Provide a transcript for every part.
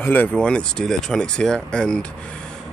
Hello everyone, it's Dlectronics here and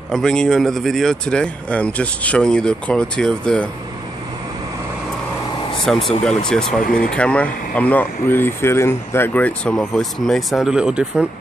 I'm bringing you another video today um, just showing you the quality of the Samsung Galaxy S5 mini camera. I'm not really feeling that great so my voice may sound a little different.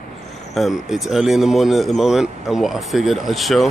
Um, it's early in the morning at the moment and what I figured I'd show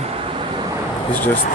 is just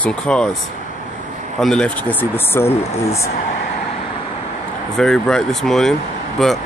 some cars. On the left you can see the sun is very bright this morning but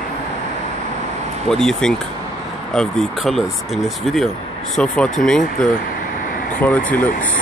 what do you think of the colors in this video. So far to me, the quality looks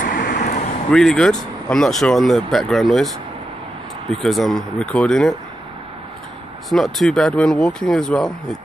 really good. I'm not sure on the background noise because I'm recording it. It's not too bad when walking as well. It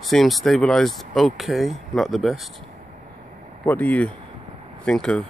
seems stabilized okay, not the best. What do you think of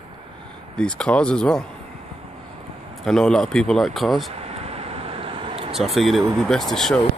these cars as well? I know a lot of people like cars, so I figured it would be best to show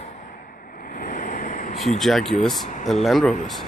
few Jaguars and Land Rovers.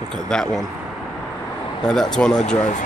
Look at that one. Now that's one I drive.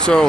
So,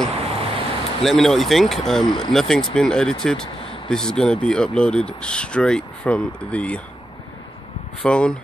let me know what you think. Um, nothing's been edited. This is going to be uploaded straight from the phone.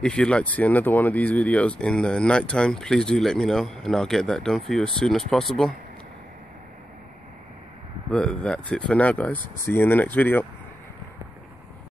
If you'd like to see another one of these videos in the nighttime, please do let me know and I'll get that done for you as soon as possible. But that's it for now guys. See you in the next video.